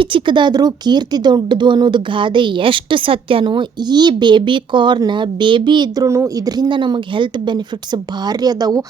ಪ್ರೀತಿ ಚಿಕ್ಕದಾದರೂ ಕೀರ್ತಿ ದೊಡ್ಡದು ಅನ್ನೋದು ಗಾದೆ ಎಷ್ಟು ಸತ್ಯನೋ, ಈ ಬೇಬಿ ಕಾರ್ನ್ ಬೇಬಿ ಇದ್ರೂ ಇದರಿಂದ ನಮಗೆ ಹೆಲ್ತ್ ಬೆನಿಫಿಟ್ಸ್ ಭಾರಿ ಅದಾವು.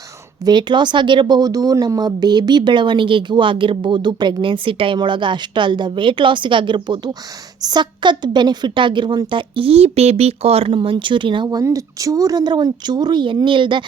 ವೇಟ್ ಲಾಸ್ ಆಗಿರಬಹುದು, ನಮ್ಮ ಬೇಬಿ ಬೆಳವಣಿಗೆಗೂ ಆಗಿರ್ಬೋದು ಪ್ರೆಗ್ನೆನ್ಸಿ ಟೈಮ್ ಒಳಗೆ ಅಷ್ಟು ಅಲ್ದ ವೇಟ್ ಲಾಸಿಗೆ ಆಗಿರ್ಬೋದು ಸಖತ್ ಬೆನಿಫಿಟ್ ಆಗಿರುವಂಥ ಈ ಬೇಬಿ ಕಾರ್ನ್ ಮಂಚೂರಿನ ಒಂದು ಚೂರು ಅಂದ್ರೆ ಒಂದು ಚೂರು ಎಣ್ಣೆ ಇಲ್ಲದೆ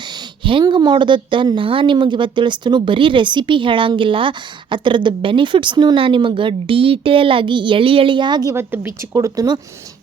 ಹೆಂಗೆ ಮಾಡೋದತ್ತ ನಾ ನಿಮಗೆ ಇವತ್ತು ತಿಳಿಸ್ತೀನಿ, ಬರೀ ರೆಸಿಪಿ ಹೇಳಂಗಿಲ್ಲ ಥರದ್ದು ಬೆನಿಫಿಟ್ಸ್ನು ನಾ ನಿಮಗೆ ಡೀಟೇಲ್ ಆಗಿ, ಎಳಿ ಎಳಿಯಾಗಿ ಇವತ್ತು ಬಿಚ್ಚಿ ಕೊಡ್ತನು,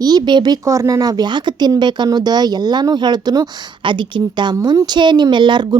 ಈ ಬೇಬಿ ಕಾರ್ನ ನಾವು ಯಾಕೆ ತಿನ್ಬೇಕು ಅನ್ನೋದು ಎಲ್ಲನೂ ಹೇಳ್ತೀನಿ, ಅದಕ್ಕಿಂತ ಮುಂಚೆ ನಿಮ್ಮೆಲ್ಲರಿಗೂ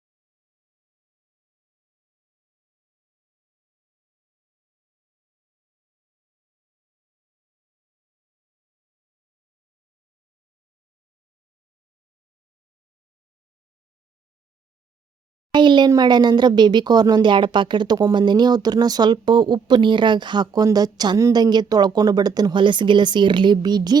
ಇಲ್ಲೇನು ಮಾಡ್ಯಾನಂದ್ರೆ ಬೇಬಿ ಕಾರ್ನ್ ಒಂದು ಎರಡು ಪ್ಯಾಕೆಟ್ ತೊಗೊಂಬಂದಿನಿ. ಅದ್ರನ್ನ ಸ್ವಲ್ಪ ಉಪ್ಪು ನೀರಾಗಿ ಹಾಕೊಂಡು ಚಂದಂಗೆ ತೊಳ್ಕೊಂಡು ಬಿಡ್ತೀನಿ ಹೊಲಸು ಗಿಲಸು ಇರಲಿ ಬೀಡ್ಲಿ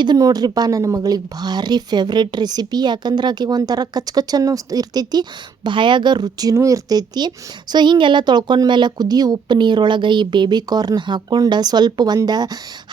ಇದು ನೋಡ್ರಿಪ್ಪ ನನ್ನ ಮಗಳಿಗೆ ಭಾರಿ ಫೇವ್ರೇಟ್ ರೆಸಿಪಿ ಯಾಕಂದ್ರೆ ಆಕೆಗೆ ಒಂಥರ ಕಚ್ ಕಚ್ ಅನ್ನೋ ಇರ್ತೈತಿ, ಬಾಯಾಗ ರುಚಿನೂ ಇರ್ತೈತಿ. ಸೊ ಹೀಗೆಲ್ಲ ತೊಳ್ಕೊಂಡ್ಮೇಲೆ ಕುದಿ ಉಪ್ಪು ನೀರೊಳಗೆ ಈ ಬೇಬಿ ಕಾರ್ನ್ ಹಾಕ್ಕೊಂಡು ಸ್ವಲ್ಪ ಒಂದು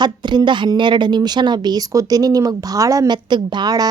ಹತ್ತರಿಂದ ಹನ್ನೆರಡು ನಿಮಿಷ ನಾ ಬೇಯಿಸ್ಕೊತೀನಿ. ನಿಮಗೆ ಭಾಳ ಮೆತ್ತಗೆ ಬೇಡ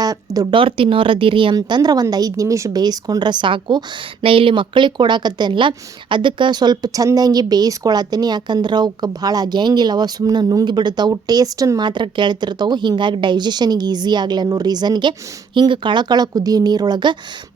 ದೊಡ್ಡವ್ರು ತಿನ್ನೋರದಿರಿ ಅಂತಂದ್ರೆ ಒಂದು ಐದು ನಿಮಿಷ ಬೇಯಿಸ್ಕೊಂಡ್ರೆ ಸಾಕು. ನಾ ಇಲ್ಲಿ ಮಕ್ಳಿಗೆ ಕೊಡಾಕತ್ತೇನಲ್ಲ ಅದಕ್ಕೆ ಸ್ವಲ್ಪ ಚಂದಂಗಿ ಬೇಯಿಸ್ಕೊಳತ್ತೀನಿ, ಯಾಕಂದ್ರೆ ಅವಕ್ಕೆ ಭಾಳ ಆಗ್ಯಂಗಿಲ್ಲ ಅವ ಸುಮ್ಮನೆ ನುಂಗಿ ಬಿಡ್ತಾವೆ ಟೇಸ್ಟನ್ನು ಮಾತ್ರ ಕೇಳ್ತಿರ್ತಾವೆ, ಹಿಂಗಾಗಿ ಡೈಜೆಷನಿಗೆ ಈಸಿ ಆಗಲಿ ಅನ್ನೋ ರೀಸನ್ಗೆ ಹಿಂಗೆ ಕಳ ಕಳ ಕುದಿಯೋ ನೀರೊಳಗೆ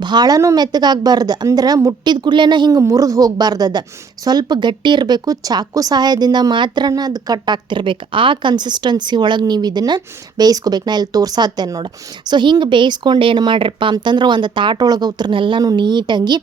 ಭಾಳನೂ ಮೆತ್ತಗಾಗಬಾರ್ದು ಅಂದ್ರೆ ಮುಟ್ಟಿದ ಕೂಡಲೇನ ಹಿಂಗೆ ಮುರಿದು ಹೋಗಬಾರ್ದು ಅದು. ಸ್ವಲ್ಪ ಗಟ್ಟಿ ಇರಬೇಕು, ಚಾಕು ಸಹಾಯದಿಂದ ಮಾತ್ರ ಅದು ಕಟ್ ಆಗ್ತಿರ್ಬೇಕು. ಆ ಕನ್ಸಿಸ್ಟೆನ್ಸಿ ಒಳಗೆ ನೀವು ಇದನ್ನು ಬೇಯಿಸ್ಕೋಬೇಕು. ನಾ ಇಲ್ಲಿ ತೋರ್ಸಾತ್ತೇನೆ ನೋಡು. ಸೊ ಹಿಂಗೆ ಬೇಯಿಸ್ಕೊಂಡು ಏನು ಮಾಡ್ರಪ್ಪ ಅಂತಂದ್ರೆ ಒಂದು ತಾಟೊಳಗೆ ಅವ್ರನ್ನೆಲ್ಲನೂ ನೀಟಾಗಿ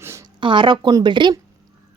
ಆರಾಕೊಂಡು ಬಿಡ್ರಿ.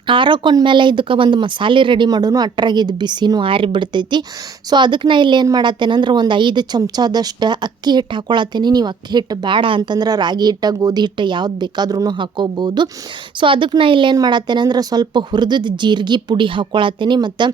ಆರಾಕೊಂಡ್ಮೇಲೆ ಇದಕ್ಕೆ ಒಂದು ಮಸಾಲೆ ರೆಡಿ ಮಾಡೋನು, ಅಟ್ರಾಗಿ ಇದು ಬಿಸಿನೂ ಆರಿ ಬಿಡ್ತೈತಿ. ಸೊ ಅದಕ್ಕೆ ನಾ ಇಲ್ಲಿ ಏನು ಮಾಡತ್ತೇನಂದ್ರೆ ಒಂದು ಐದು ಚಮಚದಷ್ಟು ಅಕ್ಕಿ ಹಿಟ್ಟು ಹಾಕೊಳತ್ತೀನಿ ನೀವು ಅಕ್ಕಿ ಹಿಟ್ಟು ಬೇಡ ಅಂತಂದ್ರೆ ರಾಗಿ ಹಿಟ್ಟು ಗೋಧಿ ಹಿಟ್ಟು ಯಾವ್ದು ಬೇಕಾದ್ರೂ ಹಾಕೋಬೋದು. ಸೊ ಅದಕ್ಕೆ ನಾ ಇಲ್ಲಿ ಏನು ಮಾಡತ್ತೇನಂದ್ರೆ ಸ್ವಲ್ಪ ಹುರಿದ ಜೀರಿಗೆ ಪುಡಿ ಹಾಕೊಳತ್ತೀನಿ ಮತ್ತು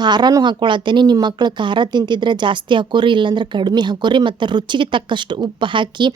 ಖಾರನೂ ಹಾಕ್ಕೊಳತ್ತೀನಿ ನಿಮ್ಮ ಮಕ್ಳು ಖಾರ ತಿಂತಿದ್ರೆ ಜಾಸ್ತಿ ಹಾಕೋರಿ, ಇಲ್ಲಾಂದ್ರೆ ಕಡಿಮೆ ಹಾಕೋರಿ. ಮತ್ತು ರುಚಿಗೆ ತಕ್ಕಷ್ಟು ಉಪ್ಪು ಹಾಕಿ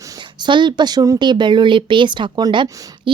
ಸ್ವಲ್ಪ ಶುಂಠಿ, ಬೆಳ್ಳುಳ್ಳಿ ಪೇಸ್ಟ್ ಹಾಕ್ಕೊಂಡು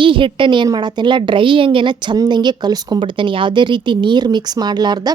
ಈ ಹಿಟ್ಟನ್ನು ಏನು ಮಾಡತ್ತೇನಲ್ಲ, ಡ್ರೈ ಹಂಗೇನ ಚಂದಂಗೆ ಕಲಿಸ್ಕೊಂಡ್ಬಿಡ್ತೇನೆ ಯಾವುದೇ ರೀತಿ ನೀರು ಮಿಕ್ಸ್ ಮಾಡಲಾರ್ದ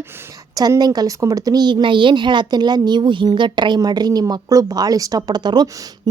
ಚಂದಂಗೆ ಕಲಿಸ್ಕೊಂಡ್ಬಿಡ್ತೀನಿ ಈಗ ನಾ ಏನು ಹೇಳತ್ತೀನಿಲ್ಲ, ನೀವು ಹಿಂಗೆ ಟ್ರೈ ಮಾಡಿರಿ. ನಿಮ್ಮ ಮಕ್ಕಳು ಭಾಳ ಇಷ್ಟಪಡ್ತಾರೋ.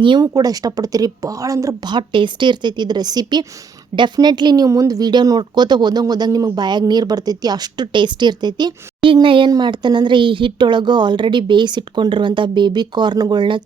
ನೀವು ಕೂಡ ಇಷ್ಟಪಡ್ತೀರಿ. ಭಾಳ ಅಂದ್ರೆ ಭಾಳ ಟೇಸ್ಟಿ ಇರ್ತೈತಿ ಇದು ರೆಸಿಪಿ ಡೆಫಿನೆಟ್ಲಿ ನೀವು ಮುಂದೆ ವೀಡಿಯೋ ನೋಡ್ಕೋತ ಹೋದಂಗೆ ಹೋದಂಗೆ ನಿಮಗೆ ಬಾಯಾಗ ನೀರು ಬರ್ತೈತಿ, ಅಷ್ಟು ಟೇಸ್ಟಿ ಇರ್ತೈತಿ. ಈಗ ನಾ ಏನು ಮಾಡ್ತೇನೆಂದ್ರೆ, ಈ ಹಿಟ್ಟೊಳಗೆ ಆಲ್ರೆಡಿ ಬೇಯಿಸಿಟ್ಕೊಂಡಿರುವಂಥ ಬೇಬಿ ಕಾರ್ನ್ಗಳನ್ನ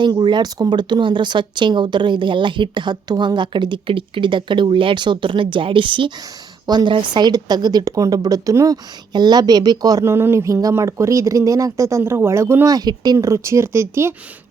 ಹಿಂಗೆ ಉಳ್ಳಾಡ್ಸ್ಕೊಂಡ್ಬಿಡ್ತೀನಿ ಅಂದ್ರೆ ಸ್ವಚ್ಛ ಹಿಂಗೆ ಅವ್ತರ ಇದು ಎಲ್ಲ ಹಿಟ್ಟು ಹತ್ತು ಹಂಗೆ ಆ ಕಡೆ, ಈ ಕಡೆ ಈ ಕಡೆ ಆ ಕಡೆ ಉಳ್ಳಾಡ್ಸೋತ್ರನ್ನ ಜಾಡಿಸಿ ಒಂದ್ರಾಗ ಸೈಡ್ ತೆಗೆದು ಇಟ್ಕೊಂಡು ಬಿಡುತ್ತೂ ಎಲ್ಲ ಬೇಬಿ ಕಾರ್ನೂ ನೀವು ಹಿಂಗೆ ಮಾಡ್ಕೊರಿ. ಇದರಿಂದ ಏನಾಗ್ತೈತೆ ಅಂದ್ರೆ ಒಳಗೂ ಆ ಹಿಟ್ಟಿನ ರುಚಿ ಇರ್ತೈತಿ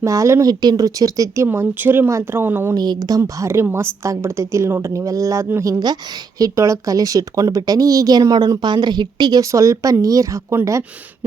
ಮ್ಯಾಲೂ ಹಿಟ್ಟಿನ ರುಚಿ ಇರ್ತೈತಿ. ಮಂಚೂರಿ ಮಾತ್ರ ಅವ್ನು ಅವ್ನು ಏಕ್ದಮ್ ಭಾರಿ ಮಸ್ತ್ ಆಗಿಬಿಡ್ತೈತಿ ಇಲ್ಲಿ ನೋಡ್ರಿ ನೀವೆಲ್ಲದನ್ನು ಹಿಂಗೆ ಹಿಟ್ಟೊಳಗೆ ಕಲಿಸಿ ಇಟ್ಕೊಂಡು ಬಿಟ್ಟೇನಿ. ಈಗ ಏನು ಮಾಡೋಣಪ್ಪ ಅಂದ್ರೆ ಹಿಟ್ಟಿಗೆ ಸ್ವಲ್ಪ ನೀರು ಹಾಕ್ಕೊಂಡು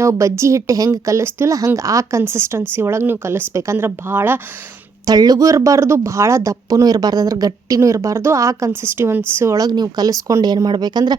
ನಾವು ಬಜ್ಜಿ ಹಿಟ್ಟು ಹೆಂಗೆ ಕಲಿಸ್ತೀವಲ್ಲ, ಹಂಗೆ ಆ ಕನ್ಸಿಸ್ಟೆನ್ಸಿ ಒಳಗೆ ನೀವು ಕಲಿಸ್ಬೇಕಂದ್ರೆ ಭಾಳ ತೆಳ್ಳಗೂ ಇರಬಾರ್ದು, ಭಾಳ ದಪ್ಪನೂ ಇರಬಾರ್ದು, ಅಂದ್ರೆ ಗಟ್ಟಿನೂ ಇರಬಾರ್ದು. ಆ ಕನ್ಸಿಸ್ಟೆನ್ಸಿ ಒಳಗೆ ನೀವು ಕಲಿಸ್ಕೊಂಡು ಏನು ಮಾಡ್ಬೇಕಂದ್ರೆ,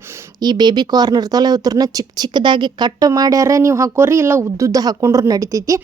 ಈ ಬೇಬಿ ಕಾರ್ನ್ ಇರ್ತಾವಲ್ಲ ಇವತ್ರನ್ನ ಚಿಕ್ಕ ಚಿಕ್ಕದಾಗಿ ಕಟ್ ಮಾಡ್ಯಾರ ನೀವು ಹಾಕೋರಿ, ಇಲ್ಲ ಉದ್ದುದ್ದ ಹಾಕೊಂಡ್ರು ನಡಿತೈತಿ.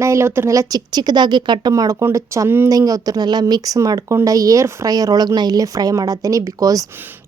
ನಾ ಇಲ್ಲಿ ಅವತ್ರನ್ನೆಲ್ಲ ಚಿಕ್ಕ ಚಿಕ್ಕದಾಗಿ ಕಟ್ ಮಾಡ್ಕೊಂಡು ಚಂದಂಗೆ ಅವತ್ರನ್ನೆಲ್ಲ ಮಿಕ್ಸ್ ಮಾಡ್ಕೊಂಡು ಏರ್ ಫ್ರೈಯರ್ ಒಳಗೆ ನಾ ಇಲ್ಲೇ ಫ್ರೈ ಮಾಡತ್ತೀನಿ ಬಿಕಾಸ್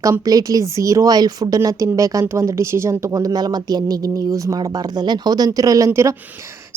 ಕಂಪ್ಲೀಟ್ಲಿ ಝೀರೋ ಆಯಿಲ್ ಫುಡ್ಡನ್ನು ತಿನ್ಬೇಕಂತ ಒಂದು ಡಿಸಿಷನ್ ತೊಗೊಂಡ ಮೇಲೆ ಮತ್ತು ಎಣ್ಣೆ ಗಿಣ್ಣೆ ಯೂಸ್ ಮಾಡಬಾರ್ದಲ್ಲೇನು? ಹೌದಂತಿರೋ ಇಲ್ಲಂತಿರೋ?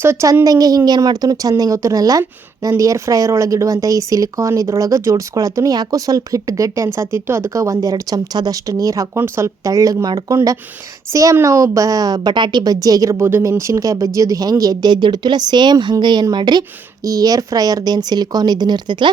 ಸೊ ಚಂದಂಗೆ ಹಿಂಗೆ ಏನು ಮಾಡ್ತಾನು? ಚಂದಂಗೆ ಅವತ್ತರನೆಲ್ಲ ನಂದು ಏರ್ ಫ್ರೈಯರ್ ಒಳಗೆ ಇಡುವಂಥ ಈ ಸಿಲಿಕಾನ್ ಇದ್ರೊಳಗೆ ಜೋಡಿಸ್ಕೊಳತ್ತೀನಿ. ಯಾಕೋ ಸ್ವಲ್ಪ ಹಿಟ್ಟು ಗಟ್ಟಿ ಅನ್ಸತ್ತಿತ್ತು ಅದಕ್ಕೆ ಒಂದೆರಡು ಚಮಚದಷ್ಟು ನೀರು ಹಾಕ್ಕೊಂಡು ಸ್ವಲ್ಪ ತೆಳ್ಳಗೆ ಮಾಡ್ಕೊಂಡು ಸೇಮ್ ನಾವು ಬ, ಬಟಾಟಿ ಬಜ್ಜಿ ಆಗಿರ್ಬೋದು, ಮೆಣಸಿನ್ಕಾಯಿ ಬಜ್ಜಿ, ಅದು ಹೆಂಗೆ ಎದ್ದೆದ್ದಿಡ್ತಿಲ್ಲ ಎದ್ದು ಸೇಮ್ ಹಂಗೆ ಏನು ಮಾಡಿರಿ? ಈ ಏರ್ ಫ್ರೈಯರ್ದು ಏನು ಸಿಲಿಕಾನ್ ಇದನ್ನ ಇರ್ತೈತಲ್ಲ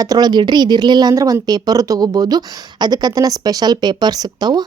ಅದ್ರೊಳಗೆ ಇಡ್ರಿ ಇದಿರಲಿಲ್ಲ ಅಂದ್ರೆ ಒಂದು ಪೇಪರು ತೊಗೋಬೋದು. ಅದಕ್ಕಂತನ ಸ್ಪೆಷಲ್ ಪೇಪರ್ ಸಿಗ್ತಾವೆ.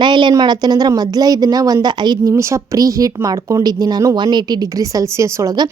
ನಾ ಇಲ್ಲೇನು ಮಾಡತ್ತೇನೆ ಅಂದ್ರೆ ಮೊದಲ ಇದನ್ನು ಒಂದು ಐದು ನಿಮಿಷ ಪ್ರೀ ಹೀಟ್ ಮಾಡ್ಕೊಂಡಿದ್ದೀನಿ ನಾನು ಒನ್ ಏಯ್ಟಿ ಡಿಗ್ರಿ ಸೆಲ್ಸಿಯಸ್ ಒಳಗೆ.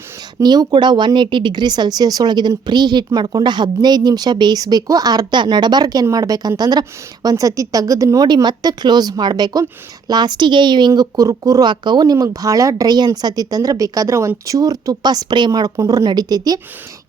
ನೀವು ಕೂಡ ಒನ್ ಏಯ್ಟಿ ಡಿಗ್ರಿ ಸೆಲ್ಸಿಯಸ್ ಒಳಗೆ ಇದನ್ನು ಪ್ರೀ ಹೀಟ್ ಮಾಡ್ಕೊಂಡು ಹದಿನೈದು ನಿಮಿಷ ಬೇಯಿಸಬೇಕು. ಅರ್ಧ ನಡಬಾರ್ಕ್ ಏನು ಮಾಡ್ಬೇಕಂತಂದ್ರೆ ಒಂದು ಸತಿ ತೆಗೆದು ನೋಡಿ ಮತ್ತೆ ಕ್ಲೋಸ್ ಮಾಡಬೇಕು. ಲಾಸ್ಟಿಗೆ ಇವು ಹಿಂಗೆ ಕುರುಕುರು ಹಾಕವು. ನಿಮಗೆ ಭಾಳ ಡ್ರೈ ಅನ್ಸತ್ತಿತ್ತಂದ್ರೆ ಬೇಕಾದ್ರೆ ಒಂದು ಚೂರು ತುಪ್ಪ ಸ್ಪ್ರೇ ಮಾಡಿಕೊಂಡ್ರು ನಡಿತೈತಿ.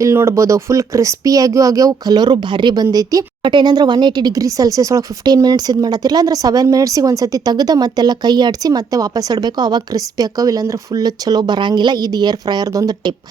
ಇಲ್ಲಿ ನೋಡ್ಬೋದು ಫುಲ್ ಕ್ರಿಸ್ಪಿಯಾಗಿಯೂ ಆಗ್ಯಾವು. ಕಲರು ಭಾರಿ ಬಂದೈತಿ. ಬಟ್ ಏನಂದ್ರೆ ಒನ್ ಏಯ್ಟಿ ಡಿಗ್ರಿ ಸೆಲ್ಸಿಯಸ್ ಒಳಗೆ ಫಿಫ್ಟೀನ್ ಮಿನಿಟ್ಸ್ ಇದು ಮಾಡತ್ತಿಲ್ಲ ಅಂದ್ರೆ ಸೆವೆನ್ ಮಿನಿಟ್ಸಿಗೆ ಒಂದು ಸತಿ ತೆಗೆದು ಮತ್ತೆಲ್ಲ ಕೈ ಆಡಿಸಿ ಮತ್ತೆ ವಾಪಸ್ ಇಡಬೇಕು ಅವಾಗ ಕ್ರಿಸ್ಪಿ ಆಕವು ಇಲ್ಲಾಂದ್ರೆ ಫುಲ್ ಚಲೋ ಬರಂಗಿಲ್ಲ. ಇದು ಏರ್ ಫ್ರೈಯರ್ದೊಂದು ಟಿಪ್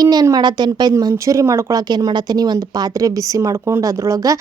ಇನ್ನೇನು ಮಾಡತ್ತೇನಪ್ಪ, ಇದು ಮಂಚೂರಿ ಮಾಡ್ಕೊಳಕ್ಕೆ ಏನು ಮಾಡತ್ತೀನಿ? ಒಂದು ಪಾತ್ರೆ ಬಿಸಿ ಮಾಡ್ಕೊಂಡು ಅದ್ರೊಳಗೆ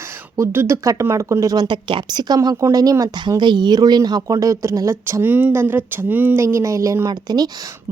ಉದ್ದುದ್ದು ಕಟ್ ಮಾಡ್ಕೊಂಡಿರುವಂಥ ಕ್ಯಾಪ್ಸಿಕಮ್ ಹಾಕ್ಕೊಂಡೇನಿ ಮತ್ತು ಹಂಗೆ ಈರುಳ್ಳಿನ ಹಾಕ್ಕೊಂಡು ಇವ್ರನ್ನೆಲ್ಲ ಚಂದ ಅಂದ್ರೆ ಚಂದಂಗಿ ನಾ ಇಲ್ಲೇನು ಮಾಡ್ತೀನಿ.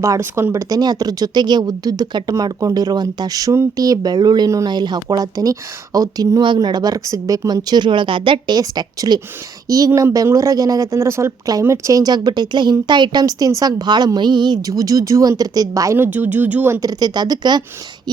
ಬಾಡಿಸ್ಕೊಂಡು ಬಿಡ್ತೀನಿ. ಅದ್ರ ಜೊತೆಗೆ ಉದ್ದುದ್ದು ಕಟ್ ಮಾಡ್ಕೊಂಡಿರುವಂಥ ಶುಂಠಿ ಬೆಳ್ಳುಳ್ಳಿನೂ ನಾ ಇಲ್ಲಿ ಹಾಕೊಳತ್ತೀನಿ. ಅವು ತಿನ್ನುವಾಗ ನಡಬರ್ಕ್ ಸಿಗ್ಬೇಕು ಮಂಚೂರಿ ಒಳಗೆ ಅದ ಟೇಸ್ಟ್ ಆ್ಯಕ್ಚುಲಿ ಈಗ ನಮ್ಮ ಬೆಂಗ್ಳೂರಾಗ ಏನಾಗತ್ತೆ ಅಂದ್ರೆ ಸ್ವಲ್ಪ ಕ್ಲೈಮೇಟ್ ಚೇಂಜ್ ಆಗಿಬಿಟ್ಟೈತ್ಲ, ಇಂಥ ಐಟಮ್ಸ್ ತಿನ್ಸಕ್ಕೆ ಭಾಳ ಮೈ ಜೂ ಜೂ ಜೂ ಅಂತಿರ್ತೈತೆ, ಬಾಯಿನೂ ಜೂ ಜೂ ಜೂ ಅಂತಿರ್ತೈತೆ. ಅದಕ್ಕೆ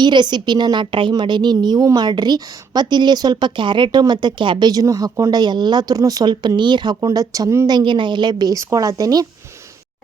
ಈ ರೆಸಿಪಿನ ನಾ ಟ್ರೈ ಮಾಡೀನಿ, ನೀವು ಮಾಡಿರಿ. ಮತ್ತು ಇಲ್ಲಿ ಸ್ವಲ್ಪ ಕ್ಯಾರೆಟು ಮತ್ತು ಕ್ಯಾಬೇಜನ್ನು ಹಾಕ್ಕೊಂಡು ಎಲ್ಲ ಸ್ವಲ್ಪ ನೀರು ಹಾಕೊಂಡು ಚಂದಂಗೆ ನಾ ಎಲೆ ಬೇಯಿಸ್ಕೊಳತ್ತೇನಿ.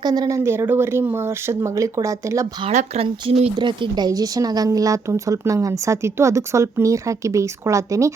ಯಾಕಂದ್ರೆ ನಂದು ಎರಡೂವರೆ ವರ್ಷದ ಮಗಳಿಗೆ ಕೊಡತ್ತೆಲ್ಲ ಭಾಳ ಕ್ರಂಚಿನೂ ಇದ್ರೆ ಆಕಿಗೆ ಡೈಜೆಷನ್ ಆಗಂಗಿಲ್ಲ ಅದೊಂದು ಸ್ವಲ್ಪ ನಂಗೆ ಅನ್ಸಾತಿತ್ತು. ಅದಕ್ಕೆ ಸ್ವಲ್ಪ ನೀರು ಹಾಕಿ ಬೇಯಿಸ್ಕೊಳತ್ತೇನಿ.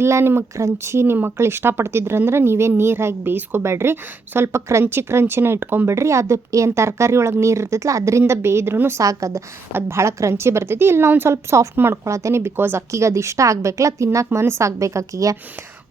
ಇಲ್ಲ ನಿಮಗೆ ಕ್ರಂಚಿ ನಿಮ್ಮ ಮಕ್ಳು ಇಷ್ಟಪಡ್ತಿದ್ರಂದ್ರೆ ನೀವೇ ನೀರು ಹಾಕಿ ಬೇಯಿಸ್ಕೊಬೇಡ್ರಿ. ಸ್ವಲ್ಪ ಕ್ರಂಚಿ ಕ್ರಂಚಿನ ಇಟ್ಕೊಂಬಿಡ್ರಿ. ಅದು ಏನು ತರಕಾರಿ ಒಳಗೆ ನೀರು ಇರ್ತೈತಲ್ಲ ಅದರಿಂದ ಬೇಯಿದ್ರೂ ಸಾಕು ಅದು. ಭಾಳ ಕ್ರಂಚಿ ಬರ್ತೈತಿ. ಇಲ್ಲಿ ನಾವು ಸ್ವಲ್ಪ ಸಾಫ್ಟ್ ಮಾಡ್ಕೊಳತ್ತೇನೆ ಬಿಕಾಸ್ ಅಕ್ಕಿಗೆ ಅದು ಇಷ್ಟ ಆಗಬೇಕಲ್ಲ ತಿನ್ನಕ್ಕೆ ಮನಸ್ಸು ಆಗ್ಬೇಕು ಅಕ್ಕಿಗೆ.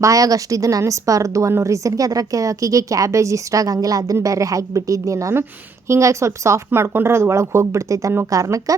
ಬಾಯಾಗ ಅಷ್ಟು ಇದನ್ನು ಅನಿಸ್ಬಾರ್ದು ಅನ್ನೋ ರೀಸನ್ಗೆ ಅದರ ಆಕಿಗೆ ಕ್ಯಾಬೇಜ್ ಇಷ್ಟ ಆಗಂಗಿಲ್ಲ ಅದನ್ನು ಬೇರೆ ಹಾಕಿಬಿಟ್ಟಿದ್ನಿ ನಾನು. ಹಿಂಗಾಗಿ ಸ್ವಲ್ಪ ಸಾಫ್ಟ್ ಮಾಡ್ಕೊಂಡ್ರೆ ಅದು ಒಳಗೆ ಹೋಗಿಬಿಡ್ತೈತೆ ಅನ್ನೋ ಕಾರಣಕ್ಕೆ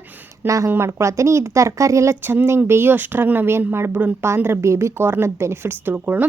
ನಾ ಹಂಗೆ ಮಾಡ್ಕೊಳತ್ತೀನಿ. ಇದು ತರಕಾರಿ ಎಲ್ಲ ಚಂದ ಹಿಂಗೆ ಬೇಯೋ ಅಷ್ಟ್ರಾಗ ನಾವೇನು ಮಾಡಿಬಿಡೋಣಪ್ಪ ಅಂದ್ರೆ ಬೇಬಿ ಕಾರ್ನದ ಬೆನಿಫಿಟ್ಸ್ ತಿಳ್ಕೊಳ್ಳೋಣ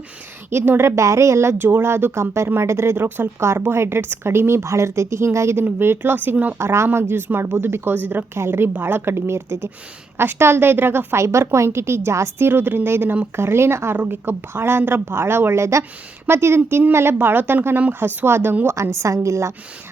ಇದು ನೋಡ್ರೆ ಬೇರೆ ಎಲ್ಲ ಜೋಳ ಅದು ಕಂಪೇರ್ ಮಾಡಿದ್ರೆ ಇದ್ರೊಳಗೆ ಸ್ವಲ್ಪ ಕಾರ್ಬೋಹೈಡ್ರೇಟ್ಸ್ ಕಡಿಮೆ ಭಾಳ ಇರ್ತೈತಿ. ಹಿಂಗಾಗಿ ಇದನ್ನು ವೆಯ್ಟ್ ಲಾಸಿಗೆ ನಾವು ಆರಾಮಾಗಿ ಯೂಸ್ ಮಾಡ್ಬೋದು ಬಿಕಾಸ್ ಇದ್ರಾಗ ಕ್ಯಾಲರಿ ಭಾಳ ಕಡಿಮೆ ಇರ್ತೈತಿ. ಅಷ್ಟೇ ಅಲ್ಲದೆ ಇದ್ರಾಗ ಫೈಬರ್ ಕ್ವಾಂಟಿಟಿ ಜಾಸ್ತಿ ಇರೋದ್ರಿಂದ ಇದು ನಮ್ಮ ಕರಳಿನ ಆರೋಗ್ಯಕ್ಕೆ ಭಾಳ ಅಂದ್ರೆ ಭಾಳ ಒಳ್ಳೆಯದ ಮತ್ತು ಇದನ್ನು ತಿಂದಮೇಲೆ ಭಾಳ ತನಕ ನಮ್ಗೆ ಹಸು ಅನ್ಸಂಗಿಲ್ಲ.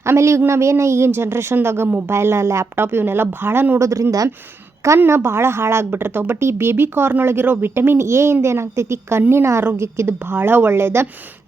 ಆಮೇಲೆ ಈಗ ನಾವೇನು ಈಗಿನ ಜನ್ರೇಷನ್ದಾಗ ಮೊಬೈಲ ಲ್ಯಾಪ್ಟಾಪ್ ಇವನ್ನೆಲ್ಲ ಭಾಳ ನೋಡೋದ್ರಿಂದ ಕಣ್ಣು ಭಾಳ ಹಾಳಾಗ್ಬಿಟ್ಟಿರ್ತಾವೆ. ಬಟ್ ಈ ಬೇಬಿ ಕಾರ್ನೊಳಗಿರೋ ವಿಟಮಿನ್ ಎ ಇಂದ ಏನಾಗ್ತೈತಿ? ಕಣ್ಣಿನ ಆರೋಗ್ಯಕ್ಕೆ ಇದು ಭಾಳ ಒಳ್ಳೆಯದು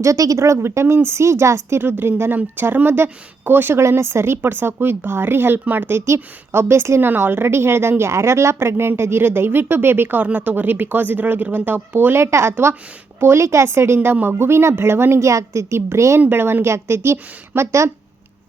ಜೊತೆಗೆ ಇದ್ರೊಳಗೆ ವಿಟಮಿನ್ ಸಿ ಜಾಸ್ತಿ ಇರೋದ್ರಿಂದ ನಮ್ಮ ಚರ್ಮದ ಕೋಶಗಳನ್ನು ಸರಿಪಡ್ಸೋಕ್ಕೂ ಇದು ಭಾರಿ ಹೆಲ್ಪ್ ಮಾಡ್ತೈತಿ. ಒಬ್ವಿಯಸ್ಲಿ ನಾನು ಆಲ್ರೆಡಿ ಹೇಳ್ದಂಗೆ ಯಾರೆಲ್ಲ ಪ್ರೆಗ್ನೆಂಟ್ ಅದೀರಿ ದಯವಿಟ್ಟು ಬೇಬಿ ಕಾರ್ನ ತೊಗೊರಿ. ಬಿಕಾಸ್ ಇದ್ರೊಳಗಿರುವಂಥ ಪೋಲೇಟ ಅಥವಾ ಪೋಲಿಕ್ ಆ್ಯಸಿಡಿಂದ ಮಗುವಿನ ಬೆಳವಣಿಗೆ ಆಗ್ತೈತಿ ಬ್ರೇನ್ ಬೆಳವಣಿಗೆ ಆಗ್ತೈತಿ. ಮತ್ತು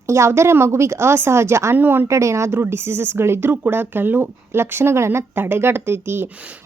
ಯಾವುದರ ಮಗುವಿಗೆ ಅಸಹಜ ಅನ್ವಾಂಟೆಡ್ ಏನಾದರೂ ಡಿಸೀಸಸ್ಗಳಿದ್ರೂ ಕೂಡ ಕೆಲವು ಲಕ್ಷಣಗಳನ್ನು ತಡೆಗಟ್ತೈತಿ.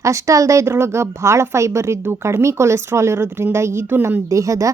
ಅಷ್ಟೇ ಅಲ್ಲದೆ ಇದ್ರೊಳಗೆ ಭಾಳ ಫೈಬರ್ ಇದ್ದು, ಕಡಿಮೆ ಕೊಲೆಸ್ಟ್ರಾಲ್ ಇರೋದ್ರಿಂದ ಇದು ನಮ್ಮ ದೇಹದ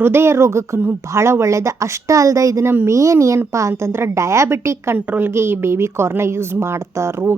ಹೃದಯ ರೋಗಕ್ಕೂ ಭಾಳ ಒಳ್ಳೆಯದ ಅಷ್ಟೇ ಅಲ್ಲದೆ ಇದನ್ನು ಮೇನ್ ಏನಪ್ಪ ಅಂತಂದ್ರೆ ಡಯಾಬಿಟಿಕ್ ಕಂಟ್ರೋಲ್ಗೆ ಈ ಬೇಬಿ ಕಾರ್ನ ಯೂಸ್ ಮಾಡ್ತಾರು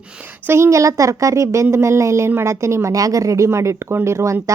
ಸೊ ಹೀಗೆಲ್ಲ ತರಕಾರಿ ಬೆಂದ ಮೇಲೆ ನಾ ಇಲ್ಲೇನು ಮಾಡತ್ತೀನಿ? ಮನ್ಯಾಗ ರೆಡಿ ಮಾಡಿ ಇಟ್ಕೊಂಡಿರುವಂಥ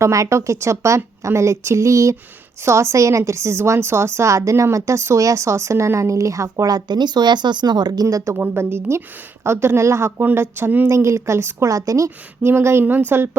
ಟೊಮ್ಯಾಟೊ ಕೆಚಪ್ಪ ಆಮೇಲೆ ಚಿಲ್ಲಿ ಸಾಸ ಏನಂತೀರಿ ಸಿಜ್ವಾನ್ ಸಾಸ, ಅದನ್ನು ಮತ್ತು ಸೋಯಾ ಸಾಸನ್ನು ನಾನಿಲ್ಲಿ ಹಾಕ್ಕೊಳತ್ತೀನಿ ಸೋಯಾ ಸಾಸ್ನ ಹೊರಗಿಂದ ತೊಗೊಂಡು ಬಂದಿದ್ನಿ. ಅವ್ರನ್ನೆಲ್ಲ ಹಾಕ್ಕೊಂಡು ಚಂದಂಗೆ ಇಲ್ಲಿ ಕಲಿಸ್ಕೊಳತ್ತೀನಿ ನಿಮಗೆ ಇನ್ನೊಂದು ಸ್ವಲ್ಪ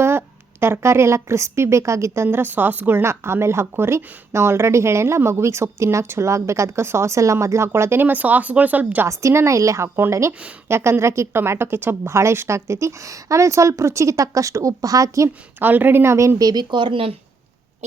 ತರಕಾರಿ ಎಲ್ಲ ಕ್ರಿಸ್ಪಿ ಬೇಕಾಗಿತ್ತಂದ್ರೆ ಸಾಸ್ಗಳನ್ನ ಆಮೇಲೆ ಹಾಕೋರಿ ನಾವು ಆಲ್ರೆಡಿ ಹೇಳೇನಲ್ಲ ಮಗುವಿಗೆ ಸ್ವಲ್ಪ ತಿನ್ನಕ್ಕೆ ಚಲೋ ಆಗ್ಬೇಕು. ಅದಕ್ಕೆ ಸಾಸ್ ಎಲ್ಲ ಮೊದಲು ಹಾಕ್ಕೊಳತ್ತೀನಿ ಮತ್ತು ಸಾಸ್ಗಳು ಸ್ವಲ್ಪ ಜಾಸ್ತಿನ ನಾ ಇಲ್ಲೇ ಹಾಕ್ಕೊಂಡೇನಿ. ಯಾಕಂದ್ರೆ ಆಕಿಗೆ ಟೊಮ್ಯಾಟೊ, ಕೆಚಪ್ ಭಾಳ ಇಷ್ಟ ಆಗ್ತೈತಿ. ಆಮೇಲೆ ಸ್ವಲ್ಪ ರುಚಿಗೆ ತಕ್ಕಷ್ಟು ಉಪ್ಪು ಹಾಕಿ ಆಲ್ರೆಡಿ ನಾವೇನು ಬೇಬಿ ಕಾರ್ನ್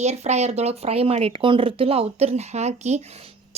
ಏರ್ ಫ್ರೈಯರ್ದೊಳಗೆ ಫ್ರೈ ಮಾಡಿ ಇಟ್ಕೊಂಡಿರ್ತಿಲ್ಲ ಅವತ್ರನ್ನ ಹಾಕಿ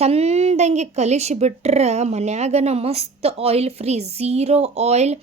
ಚಂದಂಗೆ ಕಲಿಸಿಬಿಟ್ರೆ ಮನ್ಯಾಗನ ಮಸ್ತ್ oil free zero oil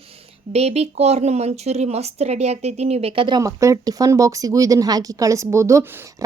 baby corn manchurian ಮಸ್ತ್ ರೆಡಿ ಆಗ್ತೈತಿ. ನೀವು ಬೇಕಾದ್ರೆ ಮಕ್ಕಳ ಟಿಫನ್ ಬಾಕ್ಸಿಗೂ ಇದನ್ನು ಹಾಕಿ ಕಳಿಸ್ಬೋದು.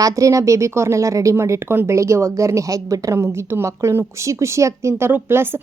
ರಾತ್ರಿನ ಬೇಬಿ ಕಾರ್ನೆಲ್ಲ ರೆಡಿ ಮಾಡಿ ಇಟ್ಕೊಂಡು ಬೆಳಿಗ್ಗೆ ಒಗ್ಗರಣೆ ಹಾಕಿಬಿಟ್ರೆ ಮುಗೀತು. ಮಕ್ಕಳು ಖುಷಿ ಖುಷಿಯಾಗಿ ತಿಂತಾರೋ. Plus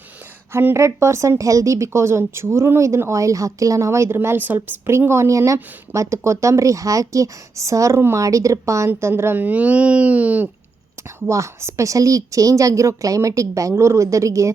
hundred percent healthy because ಒಂದು ಚೂರೂ ಇದನ್ನು ಆಯಿಲ್ ಹಾಕಿಲ್ಲ. ನಾವು ಇದ್ರ ಮೇಲೆ ಸ್ವಲ್ಪ ಸ್ಪ್ರಿಂಗ್ ಆನಿಯನ್ ಮತ್ತು ಕೊತ್ತಂಬರಿ ಹಾಕಿ ಸರ್ವ್ ಮಾಡಿದ್ರಪ್ಪ ಅಂತಂದ್ರೆ ವಾ ಸ್ಪೆಷಲಿ ಚೇಂಜ್ ಆಗಿರೋ ಕ್ಲೈಮೇಟಿಗೆ ಬ್ಯಾಂಗ್ಳೂರು ವೆದರಿಗೆ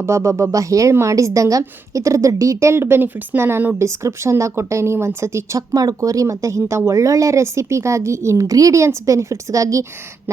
ಅಬ್ಬಬ್ಬಬ್ಬ ಹೇಳಿ ಮಾಡಿಸ್ದಂಗೆ. ಈ ಥರದ್ದು ಡೀಟೇಲ್ಡ್ ಬೆನಿಫಿಟ್ಸ್ನ ನಾನು ಡಿಸ್ಕ್ರಿಪ್ಷನ್ದಾಗ ಕೊಟ್ಟೇನಿ. ಒಂದು ಸತಿ ಚೆಕ್ ಮಾಡ್ಕೋರಿ, ಮತ್ತು ಇಂಥ ಒಳ್ಳೊಳ್ಳೆ ರೆಸಿಪಿಗಾಗಿ ಇಂಗ್ರೀಡಿಯೆಂಟ್ಸ್ ಬೆನಿಫಿಟ್ಸ್ಗಾಗಿ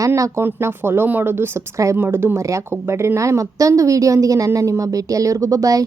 ನನ್ನ ಅಕೌಂಟ್ನ ಫಾಲೋ ಮಾಡೋದು ಸಬ್ಸ್ಕ್ರೈಬ್ ಮಾಡೋದು ಮರ್ಯಾಕೆ ಹೋಗಬೇಡ್ರಿ. ನಾಳೆ ಮತ್ತೊಂದು ವೀಡಿಯೋಂದಿಗೆ ನನ್ನ ನಿಮ್ಮ ಭೇಟಿ ಬಾಯ್